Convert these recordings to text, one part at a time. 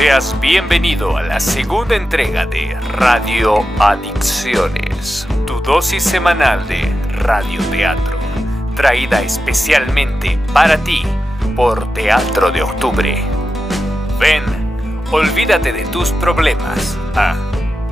Seas bienvenido a la segunda entrega de Radio Adicciones, tu dosis semanal de radioteatro, traída especialmente para ti por Teatro de Octubre. Ven, olvídate de tus problemas. Ah,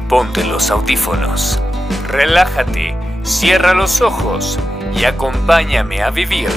ponte los audífonos. Relájate, cierra los ojos y acompáñame a vivir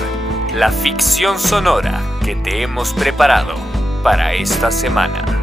la ficción sonora que te hemos preparado para esta semana.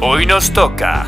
Hoy nos toca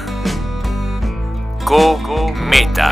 Go Meta.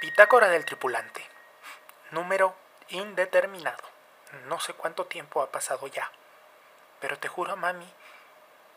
Bitácora del tripulante. Número indeterminado. No sé cuánto tiempo ha pasado ya. Pero te juro, mami,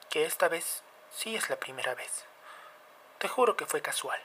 que esta vez sí es la primera vez. Te juro que fue casual.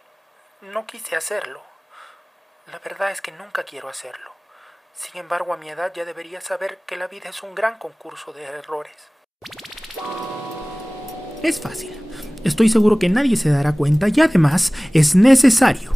No quise hacerlo. La verdad es que nunca quiero hacerlo. Sin embargo, a mi edad ya debería saber que la vida es un gran concurso de errores. Es fácil. Estoy seguro que nadie se dará cuenta y además es necesario.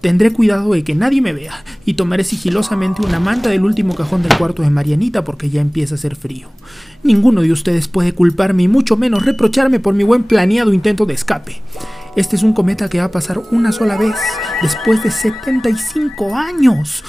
Tendré cuidado de que nadie me vea y tomaré sigilosamente una manta del último cajón del cuarto de Marianita porque ya empieza a ser frío. Ninguno de ustedes puede culparme y mucho menos reprocharme por mi buen planeado intento de escape. Este es un cometa que va a pasar una sola vez, después de 75 años.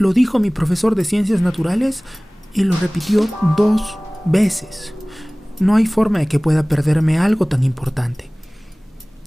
Lo dijo mi profesor de ciencias naturales y lo repitió dos veces. No hay forma de que pueda perderme algo tan importante.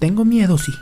Tengo miedo, sí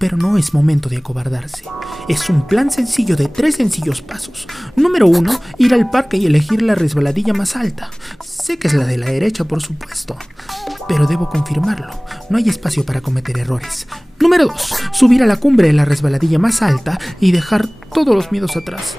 pero no es momento de acobardarse. Es un plan sencillo de tres sencillos pasos. Número uno, ir al parque y elegir la resbaladilla más alta. Sé que es la de la derecha, por supuesto, pero debo confirmarlo. No hay espacio para cometer errores. Número dos, subir a la cumbre de la resbaladilla más alta y dejar todos los miedos atrás.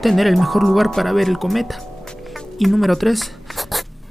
Tener el mejor lugar para ver el cometa. Y número tres,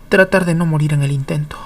tratar de no morir en el intento.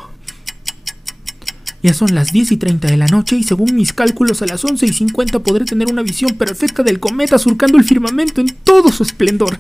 Ya son las 10 y 30 de la noche y según mis cálculos a las 11 y 50 podré tener una visión perfecta del cometa surcando el firmamento en todo su esplendor.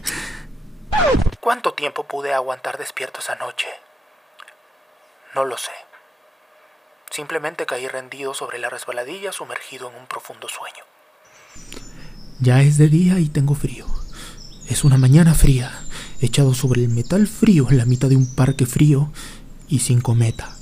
¿Cuánto tiempo pude aguantar despierto esa noche? No lo sé. Simplemente caí rendido sobre la resbaladilla sumergido en un profundo sueño. Ya es de día y tengo frío. Es una mañana fría, echado sobre el metal frío en la mitad de un parque frío y sin cometa.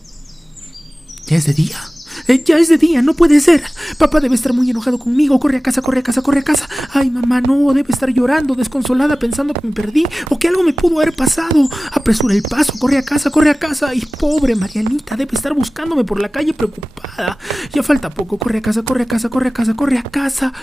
Ya es de día. Eh, ya es de día, no puede ser. Papá debe estar muy enojado conmigo. Corre a casa, corre a casa, corre a casa. Ay, mamá, no, debe estar llorando, desconsolada, pensando que me perdí o que algo me pudo haber pasado. Apresura el paso, corre a casa, corre a casa. Ay, pobre Marianita, debe estar buscándome por la calle preocupada. Ya falta poco, corre a casa, corre a casa, corre a casa, corre a casa.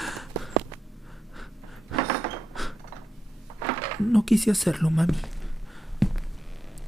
No quise hacerlo, mami.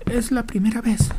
Es la primera vez.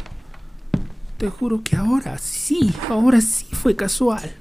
Te juro que ahora sí, ahora sí fue casual.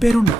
Pero no.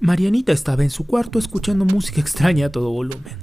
Marianita estaba en su cuarto escuchando música extraña a todo volumen.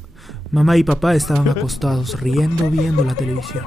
Mamá y papá estaban acostados riendo viendo la televisión.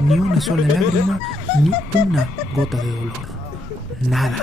Ni una sola lágrima, ni una gota de dolor. Nada.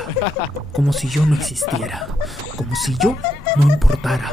Como si yo no existiera. Como si yo no importara.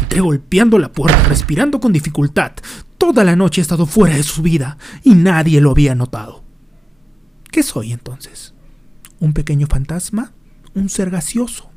Entré golpeando la puerta, respirando con dificultad. Toda la noche he estado fuera de su vida y nadie lo había notado. ¿Qué soy entonces? ¿Un pequeño fantasma? ¿Un ser gaseoso?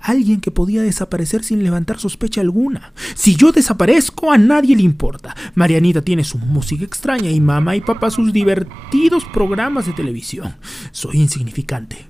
Alguien que podía desaparecer sin levantar sospecha alguna. Si yo desaparezco, a nadie le importa. Marianita tiene su música extraña y mamá y papá sus divertidos programas de televisión. Soy insignificante.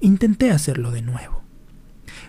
Intenté hacerlo de nuevo.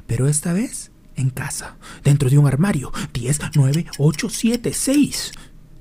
Pero esta vez en casa, dentro de un armario. 10, 9, 8, 7, 6.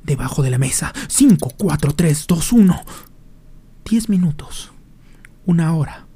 Debajo de la mesa. 5, 4, 3, 2, 1. 10 minutos. Una hora.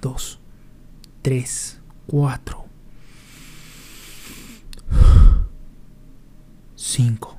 2, 3, 4. 5.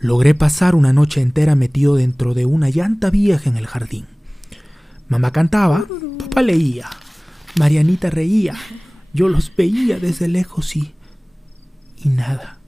Logré pasar una noche entera metido dentro de una llanta vieja en el jardín. Mamá cantaba, papá leía, Marianita reía, yo los veía desde lejos y... y nada.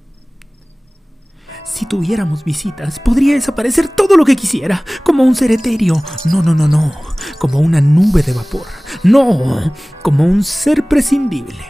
Si tuviéramos visitas, podría desaparecer todo lo que quisiera, como un ser etéreo. No, no, no, no, como una nube de vapor. No, como un ser prescindible.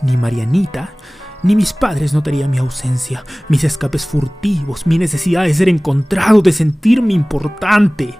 Ni Marianita, ni mis padres notarían mi ausencia, mis escapes furtivos, mi necesidad de ser encontrado, de sentirme importante,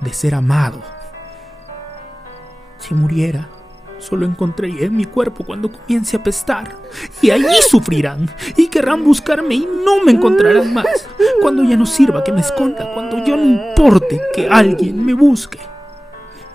de ser amado. Si muriera, Solo encontraré mi cuerpo cuando comience a apestar. Y allí sufrirán. Y querrán buscarme y no me encontrarán más. Cuando ya no sirva que me esconda. Cuando yo no importe que alguien me busque.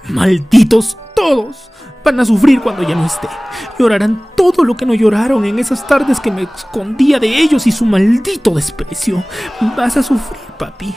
Malditos todos. Van a sufrir cuando ya no esté. Llorarán todo lo que no lloraron en esas tardes que me escondía de ellos y su maldito desprecio. Vas a sufrir, papi.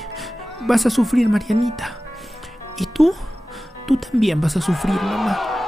Vas a sufrir, Marianita. ¿Y tú? Tú también vas a sufrir, mamá.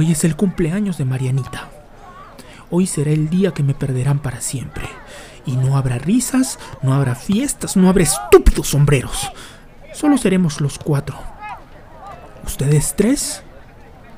Hoy es el cumpleaños de Marianita. Hoy será el día que me perderán para siempre. Y no habrá risas, no habrá fiestas, no habrá estúpidos sombreros. Solo seremos los cuatro. Ustedes tres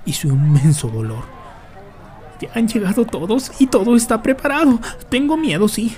y su inmenso dolor. Ya han llegado todos y todo está preparado. Tengo miedo, sí.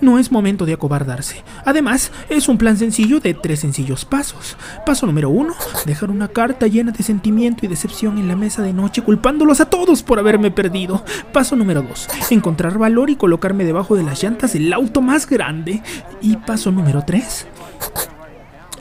No es momento de acobardarse. Además, es un plan sencillo de tres sencillos pasos. Paso número uno, dejar una carta llena de sentimiento y decepción en la mesa de noche culpándolos a todos por haberme perdido. Paso número dos, encontrar valor y colocarme debajo de las llantas del auto más grande. Y paso número tres,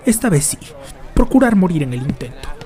esta vez sí, procurar morir en el intento.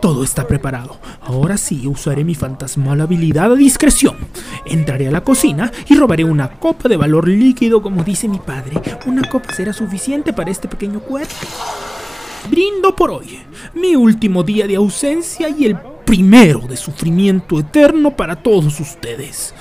Todo está preparado. Ahora sí usaré mi fantasmal habilidad a discreción. Entraré a la cocina y robaré una copa de valor líquido, como dice mi padre. Una copa será suficiente para este pequeño cuerpo. Brindo por hoy, mi último día de ausencia y el primero de sufrimiento eterno para todos ustedes.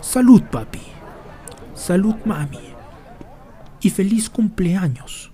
Salud, papi. Salud, mami. Y feliz cumpleaños,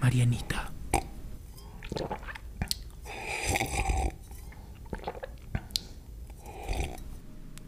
Marianita.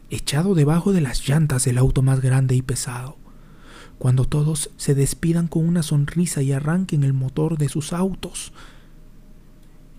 Echado debajo de las llantas del auto más grande y pesado, cuando todos se despidan con una sonrisa y arranquen el motor de sus autos.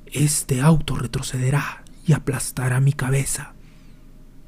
Este auto retrocederá y aplastará mi cabeza,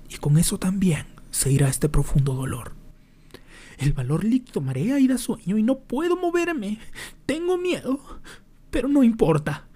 y con eso también se irá este profundo dolor. El valor líquido marea y da sueño y no puedo moverme. Tengo miedo, pero no importa.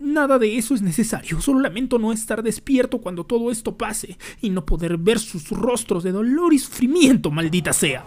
Nada de eso es necesario, solo lamento no estar despierto cuando todo esto pase y no poder ver sus rostros de dolor y sufrimiento, maldita sea.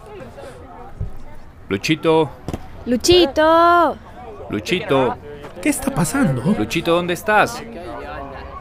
Luchito. Luchito. Luchito. ¿Qué está pasando? Luchito, ¿dónde estás?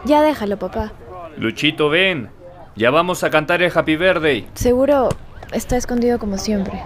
Ya déjalo, papá. Luchito, ven. Ya vamos a cantar el Happy Birthday. Seguro está escondido como siempre.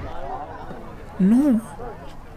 No.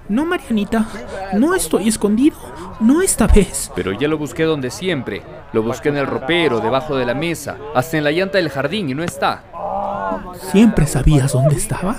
No, Marianita. No estoy escondido. No esta vez. Pero ya lo busqué donde siempre. Lo busqué en el ropero, debajo de la mesa, hasta en la llanta del jardín y no está. ¿Siempre sabías dónde estaba?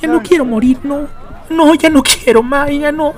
Ya no quiero morir, no. No, ya no quiero, Maya, no.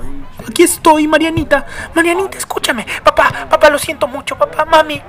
Aquí estoy, Marianita. Marianita, escúchame. Papá, papá, lo siento mucho, papá, mami.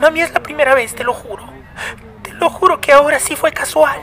Mami, es la primera vez, te lo juro. Te lo juro que ahora sí fue casual.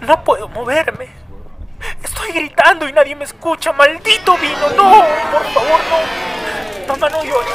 No puedo moverme. Estoy gritando y nadie me escucha. ¡Maldito vino! ¡No! Por favor, no. Mamá, no llores.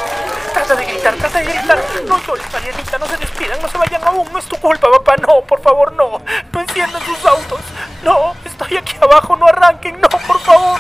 Trata de gritar, trata de gritar. No llores, Marianita. No se despidan, no se vayan aún. No es tu culpa, papá. No, por favor, no. No enciendan sus autos. No, estoy aquí abajo. No arranquen. No, por favor.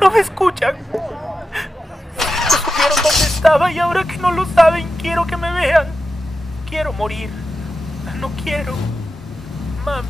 No me escuchan. Supieron dónde estaba y ahora que no lo saben, quiero que me vean. Quiero morir. No quiero. Mami.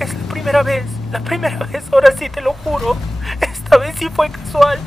Es la primera vez, la primera vez, ahora sí te lo juro. Esta vez sí fue casual.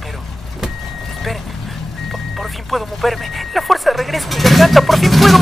Pero, esperen, por, fin puedo moverme. La fuerza regresa a mi garganta, por fin puedo.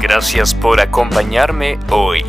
Gracias por acompañarme hoy.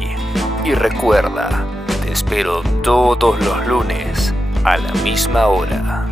Y recuerda, espero todos los lunes a la misma hora.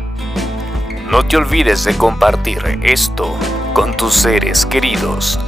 No te olvides de compartir esto con tus seres queridos.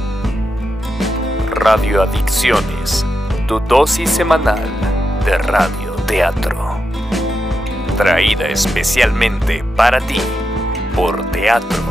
Radio Adicciones, tu dosis semanal de radio teatro. Traída especialmente para ti por Teatro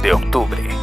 de Octubre.